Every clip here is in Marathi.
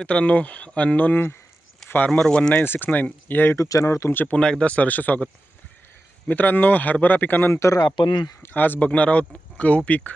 मित्रांनो unknown farmer one nine six nine या यूट्यूब चॅनलवर तुमचे पुन्हा एकदा सहर्ष स्वागत. मित्रांनो हरभरा पिकानंतर आपण आज बघणार आहोत गहू पीक.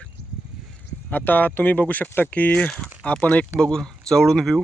आता तुम्ही बघू शकता की आपण एक बघू जवळून व्ह्यू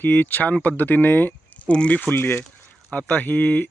की छान पद्धतीने उंबी फुलली आहे. आता ही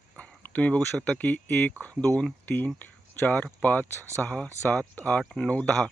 तुम्ही बघू शकता की एक दोन तीन चार पाच सहा सात आठ नऊ दहा.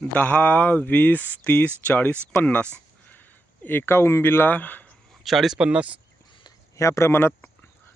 दहा वीस तीस चाळीस पन्नास. एका उंबीला चाळीस पन्नास ह्या प्रमाणात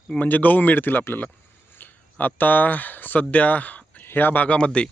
म्हणजे गहू मिळतील आपल्याला. आता सध्या ह्या भागामध्ये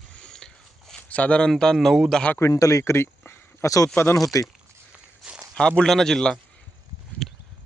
साधारणतः नऊ दहा क्विंटल एकरी असं उत्पादन होते. हा बुलढाणा जिल्हा.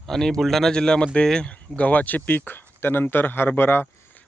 आणि बुलढाणा जिल्ह्यामध्ये गव्हाचे पीक त्यानंतर हरभरा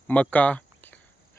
मका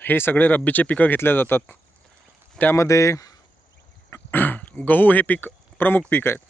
हे सगळे रब्बीचे पिकं घेतल्या जातात. त्यामध्ये गहू हे पीक प्रमुख पीक आहे.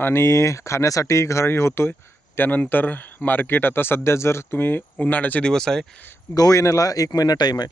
आणि खाण्यासाठी घरी होतो आहे त्यानंतर मार्केट आता सध्या जर तुम्ही उन्हाळ्याचे दिवस आहे गहू येण्याला एक महिना टाईम आहे.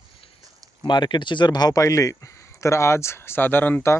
मार्केटचे जर भाव पाहिले तर आज साधारणतः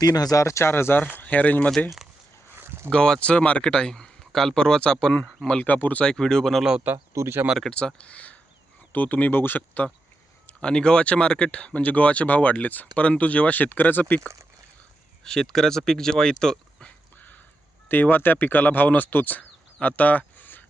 तीन हजार चार हजार ह्या रेंजमध्ये गव्हाचं मार्केट आहे. काल परवाच आपण मलकापूरचा एक व्हिडिओ बनवला होता तुरीच्या मार्केटचा तो तुम्ही बघू शकता. आणि गव्हाचे मार्केट म्हणजे गव्हाचे भाव वाढलेच. परंतु जेव्हा शेतकऱ्याचं पीक शेतकऱ्याचं पीक जेव्हा येतं तेव्हा त्या पिकाला भाव नसतोच. आता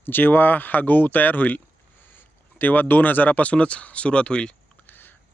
जेव्हा हा गहू तयार होईल तेव्हा दोन हजारापासूनच सुरुवात होईल.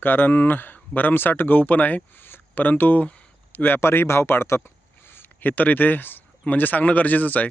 कारण भरमसाठ गहू पण आहे परंतु व्यापारीही भाव पाडतात. हे तर इथे म्हणजे सांगणं गरजेचंच आहे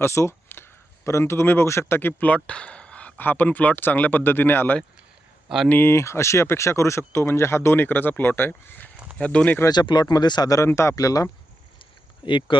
असो. परंतु तुम्ही बघू शकता की प्लॉट हा पण प्लॉट चांगल्या पद्धतीने आला आहे आणि अशी अपेक्षा करू शकतो म्हणजे हा दोन एकराचा प्लॉट आहे. ह्या दोन एकराच्या प्लॉटमध्ये साधारणतः आपल्याला एक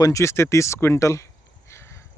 पंचवीस ते तीस क्विंटल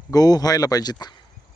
गहू व्हायला पाहिजेत.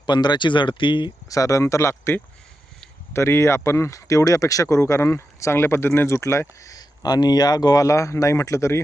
पंधराची झडती साधारणतः लागते. तरी आपण तेवढी अपेक्षा करू कारण चांगल्या पद्धतीने जुटला आहे आणि या गव्हाला नाही म्हटलं तरी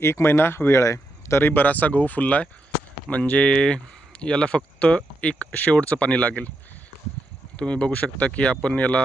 एक महिना वेळ आहे. तरी बराचसा गहू फुलला आहे म्हणजे याला फक्त एक शेवटचं पाणी लागेल. तुम्ही बघू शकता की आपण याला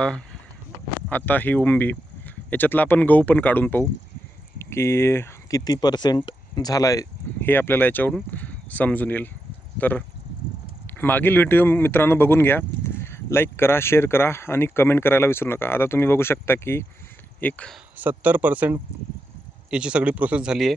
आता ही उंबी याच्यातला आपण गहू पण काढून पाहू की किती पर्सेंट झाला आहे हे आपल्याला याच्यावरून समजून येईल. तर मागील व्हिडिओ मित्रांनो बघून घ्या. लाईक करा शेअर करा आणि कमेंट करायला विसरू नका. आता तुम्ही बघू शकता की एक सत्तर पर्सेंट याची सगळी प्रोसेस झाली आहे.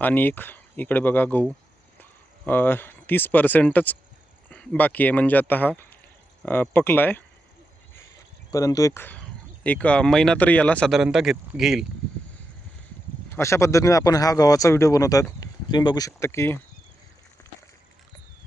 आणि एक इकडे बघा गहू. तीस पर्सेंटच बाकी आहे. म्हणजे आता हा पकला आहे परंतु एक एक महिना तरी याला साधारणतः घेत घेईल. अशा पद्धतीने आपण हा गव्हाचा व्हिडिओ बनवतात तुम्ही बघू शकता की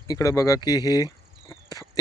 इकडं बघा की हे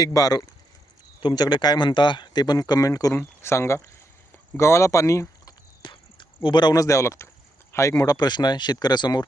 एक बार. तुमच्याकडे काय म्हणता ते पण कमेंट करून सांगा. गव्हाला पाणी उभं राहूनच द्यावं लागतं. हा एक मोठा प्रश्न आहे शेतकऱ्यासमोर.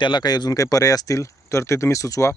त्याला काही अजून काही पर्याय असतील तर ते तुम्ही सुचवा.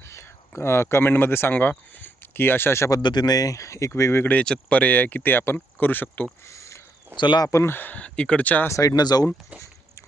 कमेंटमध्ये सांगा की अशा अशा पद्धतीने एक वेगवेगळे याच्यात पर्याय आहे की ते आपण करू शकतो. चला आपण इकडच्या साईडनं जाऊन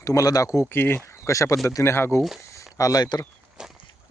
तुम्हाला दाखवू की कशा पद्धतीने हा गहू आला आहे तर.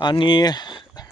आणि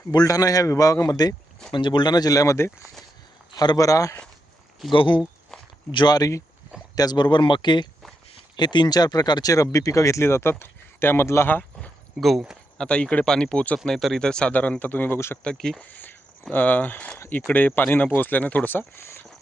बुलढाणा ह्या विभागामध्ये म्हणजे बुलढाणा जिल्ह्यामध्ये हरभरा गहू ज्वारी त्याचबरोबर मके हे तीन चार प्रकारचे रब्बी पिकं घेतली जातात. त्यामधला हा गहू. आता इकडे पाणी पोचत नाही तर इथं साधारणतः तुम्ही बघू शकता की इकडे पाणी न पोचल्याने थोडासा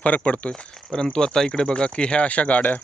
फरक पडतो आहे परंतु आता इकडे बघा की ह्या अशा गाड्या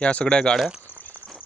ह्या सगळ्या गाड्या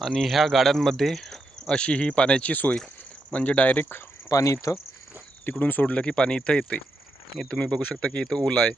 आणि ह्या गाड्यांमध्ये अशी ही पाण्याची सोय म्हणजे डायरेक्ट पाणी इथं तिकडून सोडलं की पाणी इथं येते हे तुम्ही बघू शकता की इथं ओला आहे.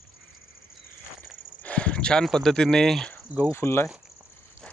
छान पद्धतीने गहू फुलला आहे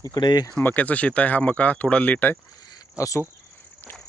इकडे मक्याचं शेत आहे हा मका थोडा लेट आहे असो.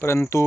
परंतु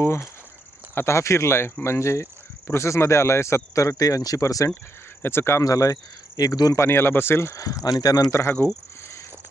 आता हा फिरला आहे म्हणजे प्रोसेसमध्ये आला आहे सत्तर ते ऐंशी पर्सेंट याचं काम झालं आहे एक दोन पाणी याला बसेल आणि त्यानंतर हा गहू.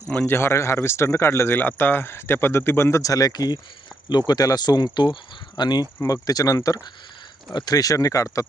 म्हणजे हॉर हार्वेस्टरनं काढलं जाईल. आता त्या पद्धती बंदच झाल्या की लोक त्याला सोंगतो आणि मग त्याच्यानंतर थ्रेशरने काढतात.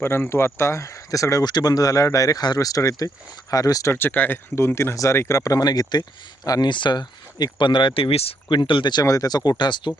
परंतु आता त्या सगळ्या गोष्टी बंद झाल्या. डायरेक्ट हार्वेस्टर येते. हार्वेस्टरचे काय दोन तीन हजार एकराप्रमाणे घेते. आणि स एक पंधरा ते वीस क्विंटल त्याच्यामध्ये त्याचा कोठा असतो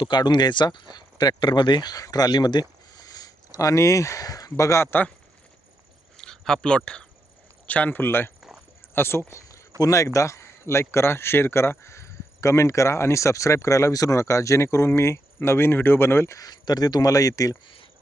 तो काढून घ्यायचा ट्रॅक्टरमध्ये ट्रॉलीमध्ये. आणि बघा आता हा प्लॉट छान फुलला आहे असो. पुन्हा एकदा लाईक करा शेअर करा कमेंट करा आणि सबस्क्राईब करायला विसरू नका. जेणेकरून मी नवीन व्हिडिओ बनवेल तर ते तुम्हाला येतील.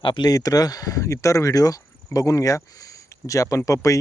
आपले इतर इतर व्हिडिओ बघून घ्या जे आपण पपई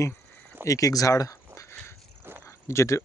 एक एक झाड जे ते,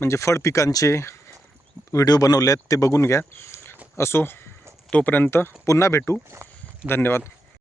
म्हणजे फळ पिकांचे व्हिडिओ बनवले आहेत ते बघून घ्या. असो तोपर्यंत पुन्हा भेटू. धन्यवाद.